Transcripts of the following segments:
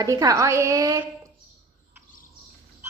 วัสดีค่ะอ้อเอก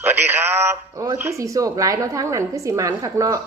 สวัสดีครับ โอ้ยคือสีโศกหลายเนาะทั้งนั้นคือสีหมันคักเนาะ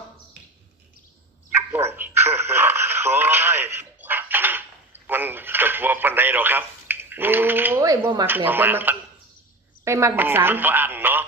โอ้ยมันกับวัวปันใดหรอกครับโอ้ยบ่มักแล้วไปมักไปมักบักสามนบ่อันเนาะ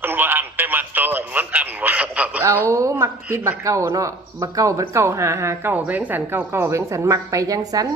มันบ่อันไปมักตัวอันมันอันบ่ครับเอามักติดบักเก่าเนาะบักเก่าบักเก่าหาหาเก่าแบงสันเก่าเก่าแบงสันมักไปจังสัน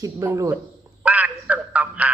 คิดเบิ่งโลด มาตามหา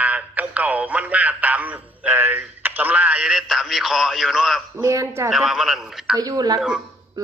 เก่าๆมันมาตามเอ่อตำราอยู่ได้ตามวิเคราะห์อยู่เนาะครับแม่นจ้าแต่ว่ามันนั่นไปอยู่รัก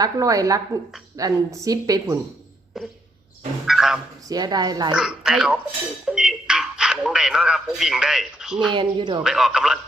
รักร้อยรักอันซิปไปพุ่นครับ เสียดายหลายแต่ให้เขาลงได้เนาะครับไปวิ่งได้แม่นอยู่ดอกไปออกกำลัง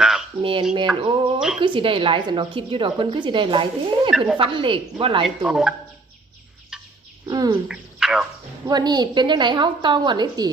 ครับแม่นแม่นโอ้ยคือสิได้หลายสันดอกคิดอยู่ดอกเพิ่นคือสิได้หลายเด้เพิ่นฟันเหล็กบ่หลายตัวอืม ครับงวันนี้เป็นจังไดเฮาต่องวดเลยติ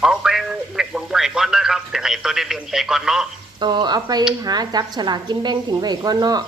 เอาไปเรียกผมใหญ่ก่อนนะครับแต่ให้ตัวเด่นๆไปก่อนเนาะเออเอาไปหาจับฉลากกินแบ่งทิ้งไว้ก่อนเนาะ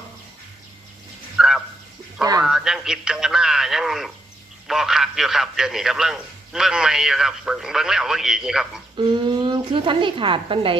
ครับ เพราะจ้ะว่ายังพิจารณายังบ่คักอยู่ครับเดี๋ยวนี้กำลังเบิ่งใหม่อยู่ครับเบิ่งเบิ่งแล้วเบิ่งอีกอยู่ครับ อืมคือทันได้ขาดปานใด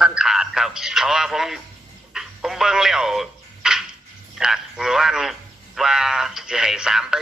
ท่านขาดครับ เพราะว่าผม ผมเบิ่งแล้วจากเมื่อวาน ว่าสิให้สามไป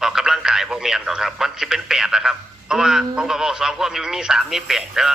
ออกกำลังกายบ่แม่นดอกครับ มันสิเป็นแปดนะครับ เพราะว่าผมก็บอกสองความอยู่มีสามมีแปดแล้ว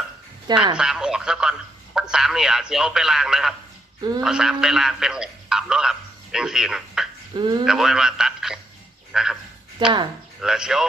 จ้าสามออกซะก่อนมันสามนี่อาจสิเอาไปล้างนะครับอืมเอาสามไปล้างเป็นสามเนาะครับจังซี่นะอืมแต่บ่แม่นว่าตัดนะครับจ้าแล้วเชียว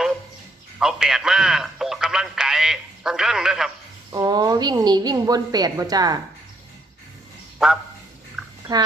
เอาแปดมาออกกำลังกายทั้งเครื่องด้วยครับอ๋อวิ่งหนีวิ่งบนแปดบ่จ้าครับค่ะ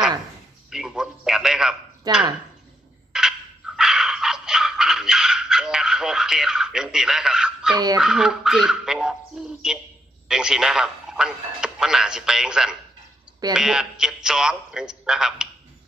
วิ่งบนแปดเลยครับ จ้า แปดห กเจ็ดเป็นสี่นะครับแปดหกเจ็ดแปดเจ็ดเป็นสี่นะครับ มันมันหนาสิไปเองสั่นแปดแปหกดเจ็ดสองเป็นสี่นะครับ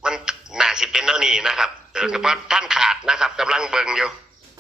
มันหนาสิเป็นเท่านี้นะครับเออเพราะท่านขาดนะครับกำลังเบิ่งอยู่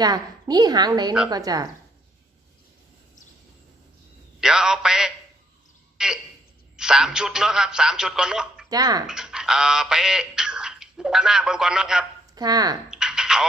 จ้ามีหางไหนนี่ก็จ้าเดี๋ยวเอาไปสามชุดเนาะครับสามชุดก่อนเนาะจ้าเอ่อไปด้านหน้าเบิ่งก่อนเนาะครับ ค่ะ เอา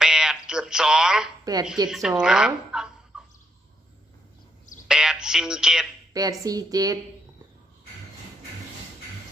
แปดเจ็ดสองแปดเจ็ดสองแปดสี่เจ็ดแปดสี่เจ็ด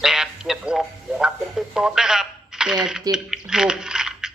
แปดเจ็ดหกนะครับเป็นตุ๊กโต๊ดนะครับแปดเจ็ดหก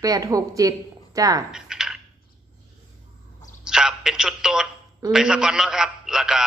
แปดหกเจ็ดจ้าครับเป็นชุดโต๊ดอืมไปสกอนเนาะครับ แล้วก็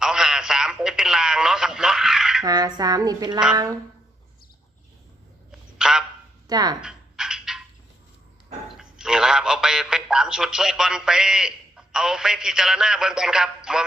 เอาหาสามไปเป็นรางเนาะครับเนาะหาสามนี่เป็นลาง ครับ จ้า นี่นะครับ เอาไปไปสามชุดสกอนไป เอาไปพิจารณาเบื้องต้นครับว่า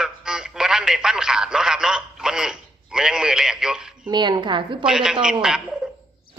ว่าท่านได้ฟันขาดเนาะครับ เนาะมันมันยังมือแรกอยู่แมนค่ะ คือปล่อยเดี๋ยวจะจะต้องติดตาม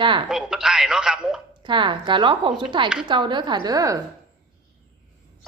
จ้าโอ้สุดท้ายเนาะครับเนาะค่ะกะล้อโคงสุดท้ายคือเก่าเด้อค่ะ เด้อ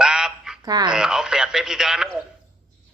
ครับค่ะเออเอาแปดไปพิจารณา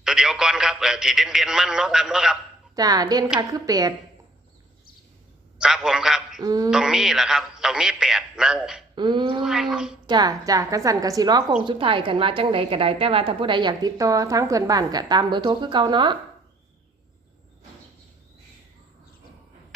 ตัวเดียวก่อนครับเออที่เด่นเด่นๆมันเนาะครับเนาะครับ จ้าเด่นค่ะคือแปดครับผมครับ อืมตรงนี้แหละครับ ตรงนี้แปดนะ อืมจ้าจ้ากระสันกะสิล้อโคงสุดท้ายกันว่าจังใดก็ได้แต่ว่าถ้าผู้ใดอยากติดต่อทั้งเพื่อนบ้านก็ตามเบอร์โทรคือเก่าเนาะ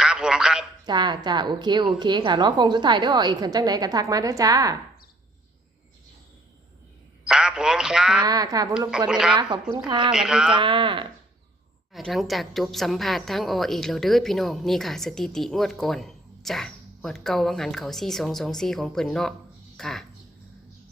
ครับผมครับ จ้าจ้าโอเคโอเคค่ะล้อโคงสุดท้ายเด้ออีกขันจังใดก็ทักมาเด้อจ้าครับผมครับค่ะค่ะบุรบกวนเวลาขอบคุณค่ะสสวัวัสสดีดีครับจ้าหลังจากจบสัมภาษณ์ทางออีกแล้วเด้อพี่น้องนี่ค่ะ สถิติงวดก่อนจ้ะ งวดเก่าวังหันเขาซี่สองสองซี่ของเพิ่นเนาะค่ะ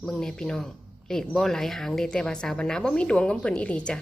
เบิ่งแน่พี่น้องเลขบ่หลายหางเดแต่ว่าสาบรรณาบ่มีดวงกับเพิ่นอีหลีจ้ะ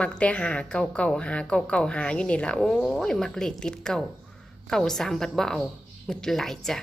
มักแต่หาเก่าเก่าหาเก่าเก่าหาอยู่นี่ละโอ้ยมักเลขติดเก่าเก่าสามบัดบ่เอางึดหลายจ้ะ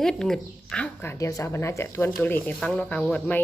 งึดงึดเอ้าค่ะเดี๋ยวสาวบรรณาจะทวนตัวเลขให้ฟังเนาะค่ะงวดใหม่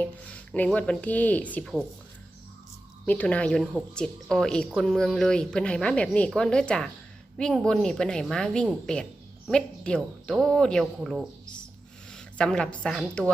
ในงวดวันที่16มิถุนายน67อเอกคนเมืองเลยเพิ่นให้มาแบบนี้ก่อนเด้อจ้ะวิ่งบนนี่เพิ่นให้มาวิ่งแปด เม็ดเดียวโตเดียวโคโลสำหรับ 3 ตัว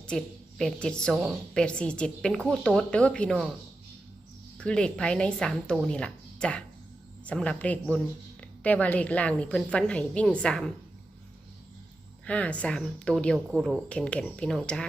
867 872 847 เป็นคู่โต๊ดเด้อพี่น้อง คือเลขภายใน 3 ตัวนี่แหละจ้ะสำหรับเลขบน แต่ว่าเลขล่างนี่เพิ่นฟันให้วิ่ง 3 5 3 ตัวเดียวโคโลเข็นๆพี่น้องจ้า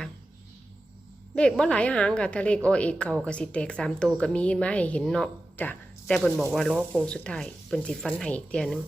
เลขบ่หลายหางค่ะถ้าเลขโอเอกเขาก็สิแตกสามตัวก็มีมาให้เห็นเนาะจ้ะแต่เพิ่นบอกว่าล้อโค้งสุดท้ายเพิ่นสิฟันให้อีกเทียหนึง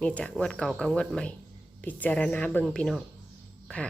นี่จ้ะงวดเก่ากับงวดใหม่ พิจารณาเบิ่งพี่น้องค่ะ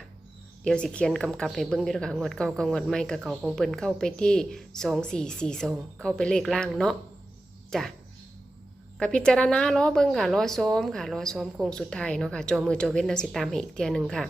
เดี๋ยวสิเขียนกำกับให้เบิ่งด้อค่ะงวดเก่ากับงวดใหม่กับเขาของเพิ่นเข้าไปที่2442เข้าไปเลขล่างเนาะจ้ะก็พิจารณารอเบิ่งค่ะรอซ้อมค่ะรอซ้อมโค้งสุดท้ายเนาะค่ะจอมือจอเว้นแล้วสิตามให้อีกเทียหนึ่งค่ะ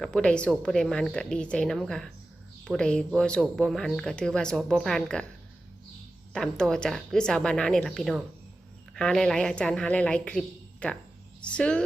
กับผู้ใดโศกผู้ใดมันก็ดีใจน้ำค่ะ ผู้ใดบ่โศกบ่มันก็ถือว่าสอบบ่ผ่านก็ตามต่อจ้ะคือสาวบานาเนี่ยแหละพี่น้องหาหลาย ๆ อาจารย์หาหลาย ๆ คลิป ซื้อ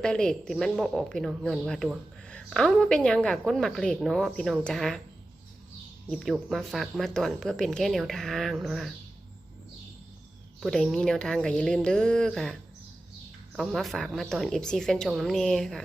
แต่เลขที่มันบ่ออกพี่น้องเงินว่าดวง เอาว่าเป็นยังกะคนหมักเลขเนาะพี่น้องจ้าหยิบหยุกมาฝากมาตอนเพื่อเป็นแค่แนวทางเนาะคะผู้ใดมีแนวทางก็อย่าลืมเด้อค่ะ เอามาฝากมาตอน FC แฟนช่องน้ำเน่ค่ะ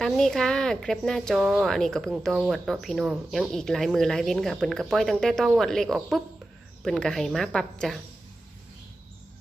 ตามนี้ค่ะเครปหน้าจออันนี้ก็เพิ่งตองวดเนาะพี่น้อง ยังอีกหลายมือหลายเว้นค่ะเพิ่นก็ปล่อยตั้งแต่ตองวดเลขออกปุ๊บเพิ่นก็ให้มาปรับจ้ะ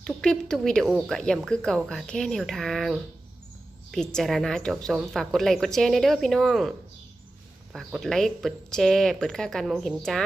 ทุกคลิปทุกวิดีโอก็ย้ำคือเก่าค่ะแค่แนวทาง พิจารณาจบสมฝากกดไลค์กดแชร์ในเด้อพี่น้อง ฝากกดไลค์เปิดแชร์เปิดค่าการมองเห็นจ้า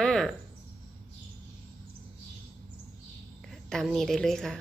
ตามนี้ได้เลยค่ะ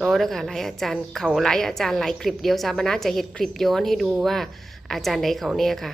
รอเด้อค่ะหลายอาจารย์เขาหลายอาจารย์หลายคลิปเดียวสาบนาจะเห็ดคลิปย้อนให้ดูว่าอาจารย์ใดเขาเนี่ยค่ะ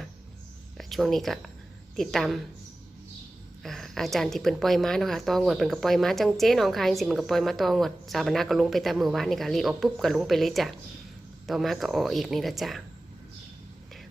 ช่วงนี้ก็ติดตาม อาจารย์ที่เปิ้นปล่อยม้าเนาะค่ะตองวดเปิ้นก็ปล่อยม้าจังเจ๊น้องคายสิมันก็ปล่อยม้าตองวดสาบนาก็ลงไปแต่มือวานนี่ก็ลีออกปุ๊บก็ลงไปเลยจ้ะต่อมาก็ออกอีกนี่ละจ้ะ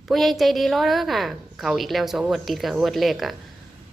ผู้ใหญ่ใจดีรอเด้อค่ะ เขาอีกแล้วสองงวดติดกับงวดแรกอะ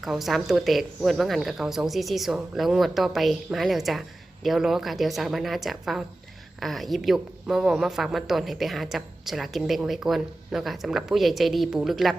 เขาสามตัวเตกงวดบางหันกับเขาสองสี่สี่สองแล้วงวดต่อไปมาแล้วจ้ะเดี๋ยวรอค่ะ เดี๋ยวสาบนาจะเฝ้ายิบยุกมาบอกมาฝากมาตอนให้ไปหาจับฉลากกินแบ่งไว้ก่อนเนาะค่ะสำหรับผู้ใหญ่ใจดีปู่ลึกลับ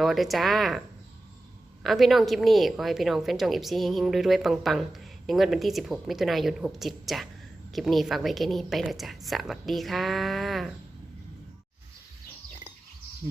รอเด้อจ้า เอาพี่น้องคลิปนี้ขอให้พี่น้องแฟนจองอิฟซีเฮงๆรวยๆปังๆ ในงินวันที่ 16 มิถุนายน 67จ้ะคลิปนี้ฝากไว้แค่นี้ไปแล้วจ้ะสวัสดีค่ะ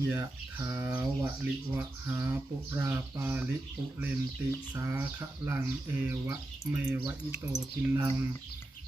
ยะถาวะลิวะหาปุราปาลิปุเรนติสาขะลังเอวะเมวะอิโตทินัง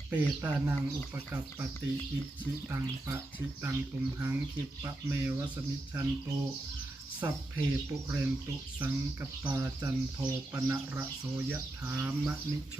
เปตานังอุปกัปปติอิชิตังปะชิตังตุมหังคิปะเมวะสมิชันโต สัพเพปุเรนตุสังกปาจันโทปนะระโสยะถามะนิโช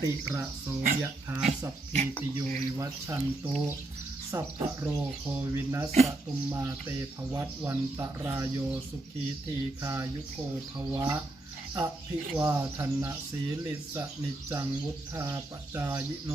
ติระโสยะถาสัพพิติโยวัชันโตสัพพโรโควินัสตุมมาเตภวัตวันตรายโยสุขีทีคายุโกภวะ อภิวาทนะสีลิสนิจังวุธาปจายโน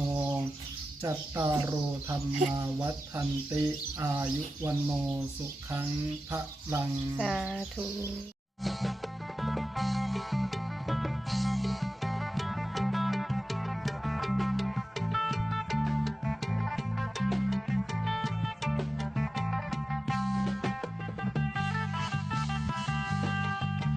จัตตารโอธรรมาวัฒนติ อายุวันโนสุขังพระลัง สาธุ